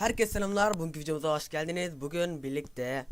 Herkese selamlar. Bugünkü videomuza hoş geldiniz. Bugün birlikte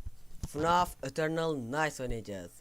FNAF Eternal Night oynayacağız.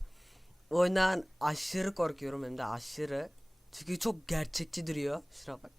Oyundan aşırı korkuyorum hem de aşırı. Çünkü çok gerçekçi duruyor. Şuna bak.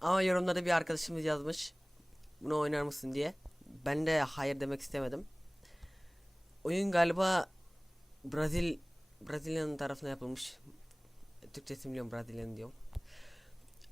Ama yorumlarda bir arkadaşımız yazmış. Bunu oynar mısın diye. Ben de hayır demek istemedim. Oyun galiba Brazil Brezilya'nın tarafına yapılmış. Türkçesini biliyorum Brezilya'nın diyorum.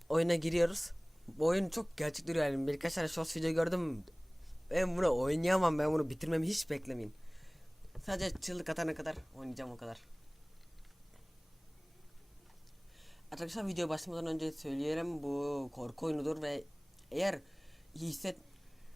Oyuna giriyoruz. Bu oyun çok gerçek duruyor yani. Birkaç tane short video gördüm. Ben bunu oynayamam. Ben bunu bitirmemi hiç beklemeyin. Sadece çığlık atana kadar oynayacağım o kadar. Arkadaşlar video başlamadan önce söyleyelim bu korku oyunudur ve eğer hisset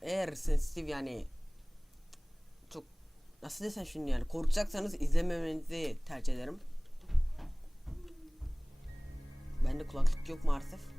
eğer sensitif yani çok nasıl desem şimdi yani korkacaksanız izlememenizi tercih ederim. Bende kulaklık yok maalesef.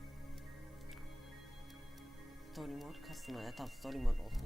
Story mode customer ya tamam story mode olsun.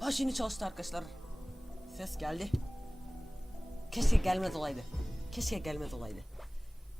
Ha şimdi çalıştı arkadaşlar. Ses geldi. Keşke gelmez olaydı. Keşke gelmez olaydı.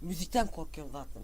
Müzikten korkuyorum zaten.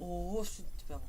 Oo şu tipe bak.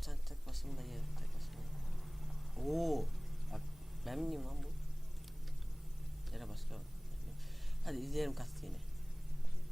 Sen tek başına da ye, tek başına. Oo. Bak ben miyim lan bu? Yere başka. Hadi izleyelim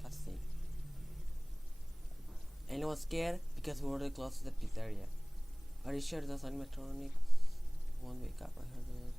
cutscene'i. Cutscene. Anyone scared? Because we were close to the pizzeria. Are you sure those animatronics won't wake up? I heard the-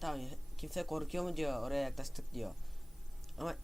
Tamam kimse korkuyor mu diyor oraya yaklaştık diyor. Ama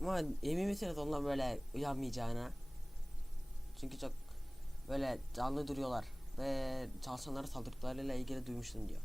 ama emin misiniz onlar böyle uyanmayacağına? Çünkü çok böyle canlı duruyorlar ve çalışanlara saldırdıklarıyla ilgili duymuştum diyor.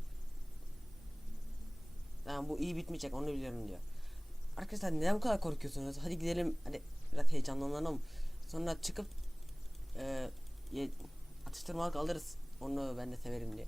Tamam bu iyi bitmeyecek onu biliyorum diyor. Arkadaşlar neden bu kadar korkuyorsunuz? Hadi gidelim hadi biraz heyecanlanalım. Sonra çıkıp e, atıştırmalık alırız. Onu ben de severim diye.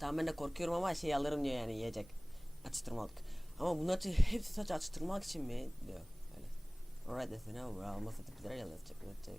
Tamam ben de korkuyorum ama şey alırım diyor yani yiyecek. Atıştırmalık. Ama bunlar hepsi sadece atıştırmalık için mi? diyor. Böyle. Alright that's enough. We're almost at the pizzeria. Let's check. Let's check.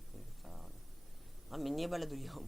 Lan ben niye böyle duruyorum?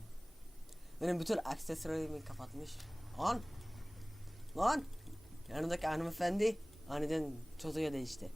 Benim bütün aksesuarımı kapatmış. Lan! Lan! Yanımdaki hanımefendi aniden çocuğa değişti.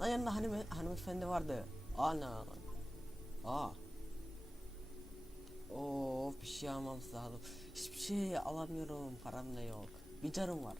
Lan yanında hanım hanımefendi vardı. Ana. Aa. Of bir şey almam lazım. Hiçbir şey alamıyorum. Param da yok. Bir canım var.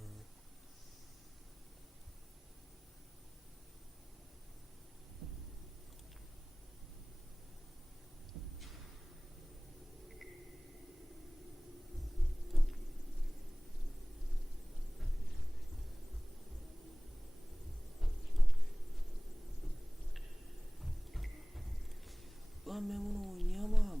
Lan ben bunu oynayamam.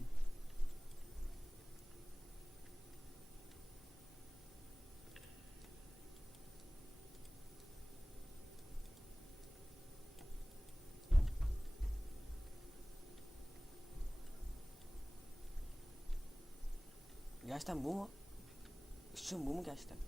Gerçekten bu mu? Işın bu mu gerçekten?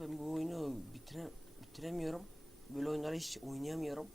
Ben bu oyunu bitire, bitiremiyorum. Böyle oyunları hiç oynayamıyorum.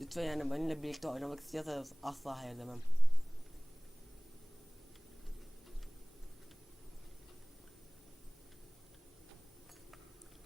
Lütfen yani benimle birlikte oynamak istiyorsanız asla hayır demem.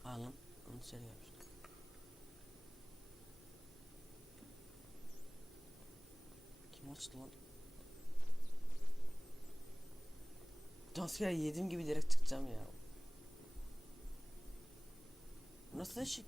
Aa lan onu yapmıştım. Kim açtı lan? Jumpscare yediğim gibi direkt çıkacağım ya. Bu Nasıl ışık?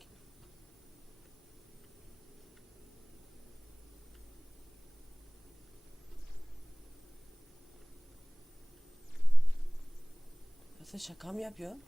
Sen şaka mı yapıyorsun?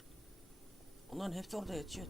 Onların hepsi orada yatıyor.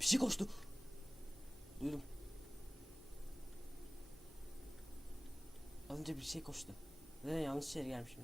Bir şey koştu. Duydum. Az önce bir şey koştu. Ve yanlış yere gelmişim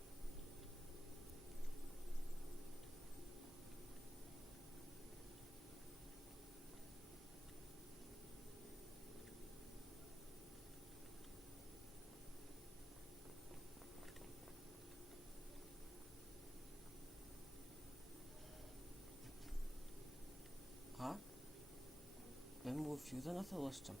yine. bu fuse'a nasıl ulaşacağım?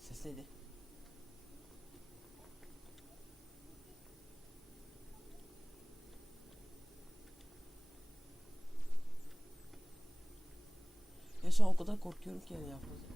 Ses neydi? Ya şu an o kadar korkuyorum ki yani yapmadım.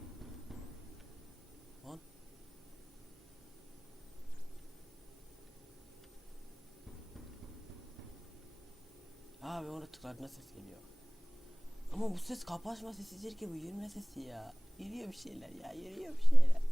Abi orada tıkladığında ses geliyor. Ama bu ses kapı açma sesi değil ki bu yürüme sesi ya. Yürüyor bir şeyler ya yürüyor bir şeyler.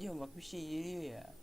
Diyorum bak bir şey yürüyor ya.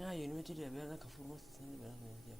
Ya yürüme değil ya bir yerden kafa vurma sesini biraz benziyor.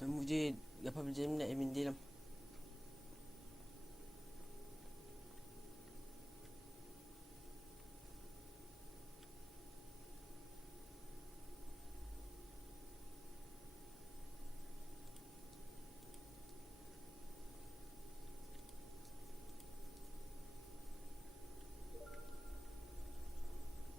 Ben bu videoyu yapabileceğimden emin değilim.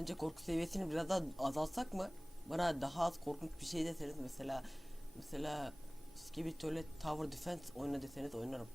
Bence korku seviyesini biraz daha azaltsak mı? Bana daha az korkunç bir şey deseniz mesela mesela Skibidi Toilet Tower Defense oyna deseniz oynarım.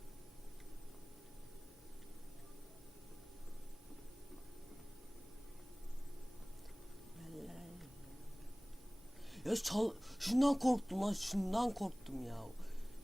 Ya çal şundan korktum lan şundan korktum ya.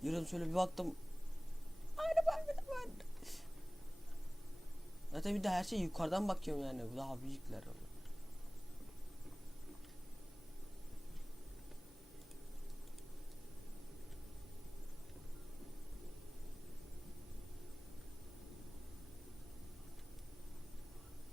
Yarın şöyle bir baktım. Zaten bir de her şey yukarıdan bakıyorum yani daha büyükler.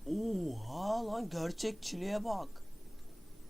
Oha lan gerçekçiliğe bak.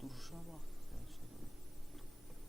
Duruşa bak.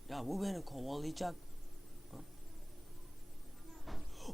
Ya bu beni kovalayacak. Ha?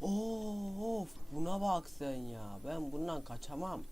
Of buna bak sen ya. Ben bundan kaçamam.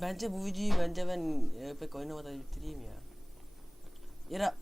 Bence bu videoyu bence ben e, pek oynamadan bitireyim ya. Yara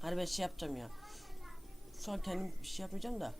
Hani ben şey yapacağım ya. Şu an kendim bir şey yapmayacağım da.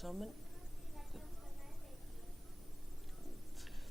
Şu ben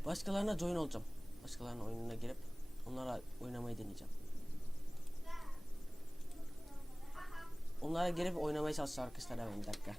Başkalarına join olacağım. Başkalarının oyununa girip onlara oynamayı deneyeceğim. Onlara girip oynamaya çalışacağım arkadaşlar hemen bir dakika.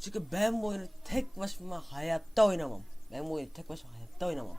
Çünkü ben bu oyunu tek başıma hayatta oynamam. Ben bu oyunu tek başıma hayatta oynamam.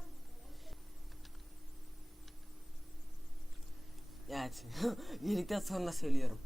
Evet. Yedikten sonra söylüyorum.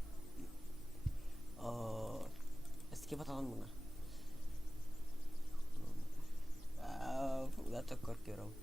Oo, eski batalım buna. Çok korkuyorum.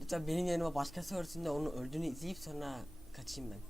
Lütfen benim yanıma başkası örsün de onun öldüğünü izleyip sonra kaçayım ben.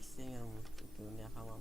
İstemiyorum bunu yapamam.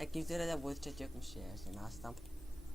Ya kimsede de voice chat yokmuş ya. Şimdi açsam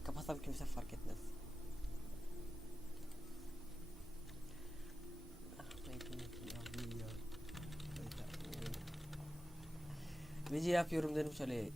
kapatsam kimse fark etmez. Ah. Video yapıyorum dedim şöyle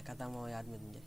Kata mau admin je.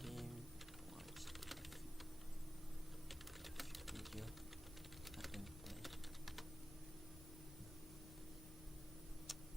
Game, watch.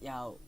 Ya.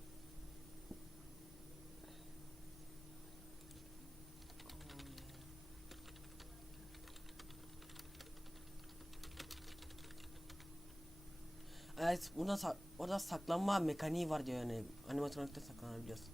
Evet, bunda sa orada saklanma mekaniği var diyor yani. Animatronikte saklanabiliyorsun.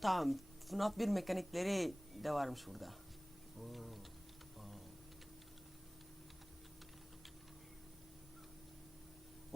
Tamam, FNAF 1 mekanikleri de varmış burada.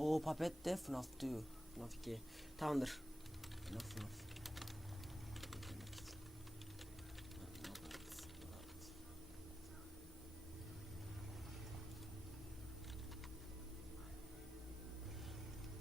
O Puppet de FNAF diyor. FNAF 2. Tamamdır. FNAF FNAF.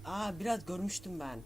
Aa biraz görmüştüm ben.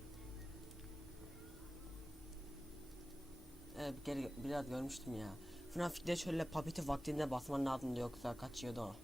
Evet geri, biraz görmüştüm ya. FNAF 2'de şöyle papiti vaktinde basman lazımdı yoksa kaçıyordu o.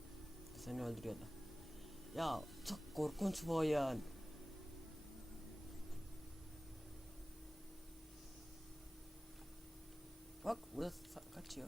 Seni öldürüyordu. Ya çok korkunç bu oyun. Bak burası sa- kaçıyor.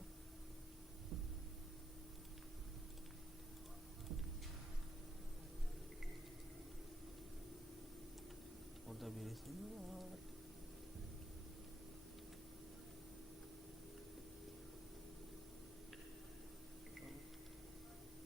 Orada birisi mi var?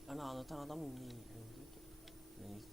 Ana anlatan adam ne öldü ki? Neyse.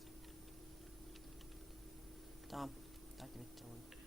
Tamam. Takip edeceğim onu.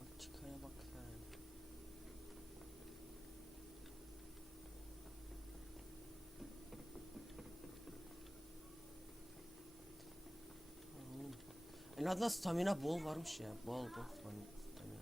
Bak çıkaya bak sen. Hmm. Azından stamina bol varmış ya. Bol bol stamina. stamina.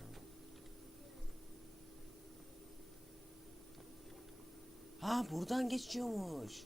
Ha buradan geçiyormuş.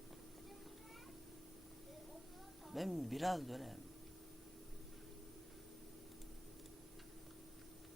Ben biraz dönem.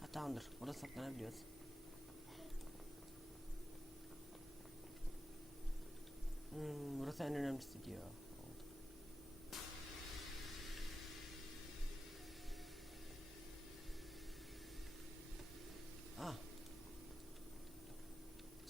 Ha tamamdır. Burada saklanabiliyoruz. Hmm, burası en önemlisi diyor.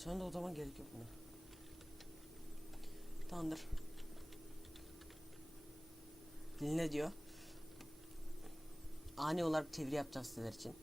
Sonra da o zaman gerek yok buna. Tamamdır. Dinle diyor. Ani olarak çeviri yapacağım sizler için.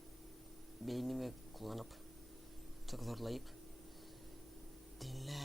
Beynimi kullanıp çok zorlayıp dinle.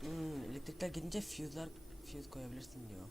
Hmm, elektrikler gidince fuse'lar fuse koyabilirsin diyor.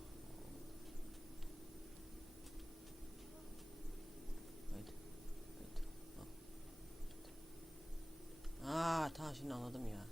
Şimdi anladım ya.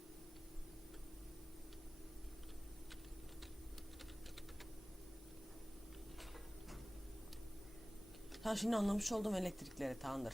Ha şimdi anlamış oldum elektrikleri tamamdır.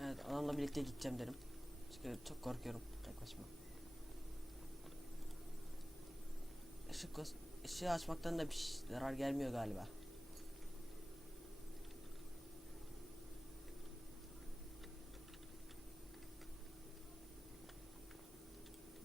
Evet adamla birlikte gideceğim derim. Çünkü çok korkuyorum tek başıma. Kos- ışığı açmaktan da bir zarar gelmiyor galiba.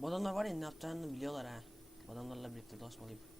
Bu adamlar var ya ne yapacağını biliyorlar ha. Bu adamlarla birlikte dolaşmalıyım. Aa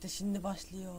işte şimdi başlıyor.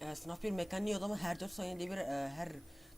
Start. Ee, bir mekaniği ama her 4 saniyede bir e, her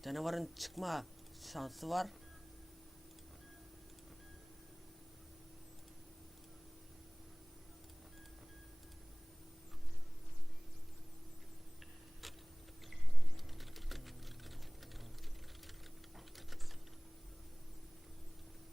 canavarın çıkma şansı var.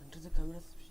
Enter the camera subscription.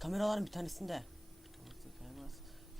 Kameraların bir tanesinde.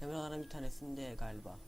Kameraların bir tanesinde galiba.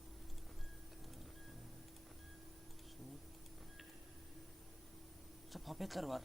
İşte papetler var.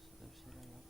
Şurada bir şeyler yok.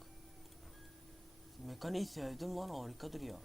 Mekaniği sevdim lan harika duruyor.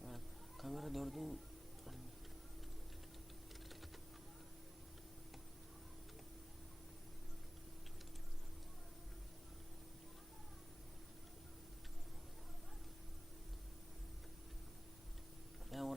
Kamera, kamera dördün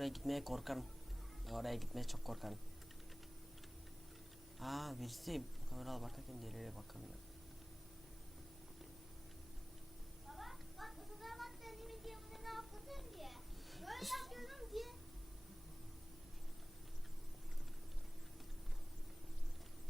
gitmeye korkarım. Oraya gitmeye çok korkarım. Aa birisi kameralı bakarken diğerlere bakamıyor.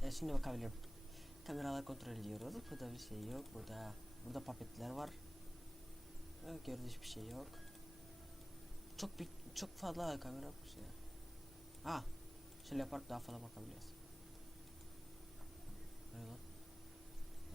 Evet şimdi bakabilirim. Kameralar kontrol ediyoruz. Burada bir şey yok. Burada burada papetler var. Gördüğünüz bir şey yok. Çok bir çok fazla kamera yokmuş ya. Ah, şöyle yaparak daha fazla bakabiliyoruz.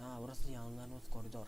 Ha, burası yanlarımız koridor.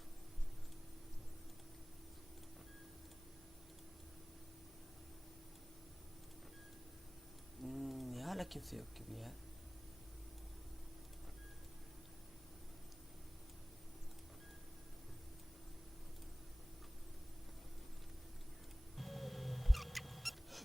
Hmm, hala kimse yok gibi ya.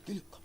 Geliyor. Kam-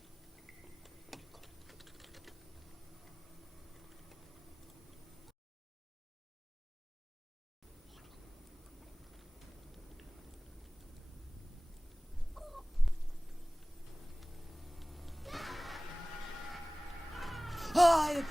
Hayır,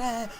hayır.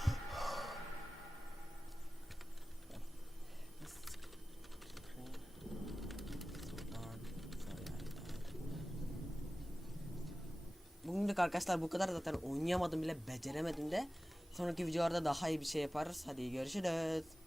Bugünlük arkadaşlar bu kadar zaten oynayamadım bile beceremedim de. Sonraki videolarda daha iyi bir şey yaparız. Hadi görüşürüz.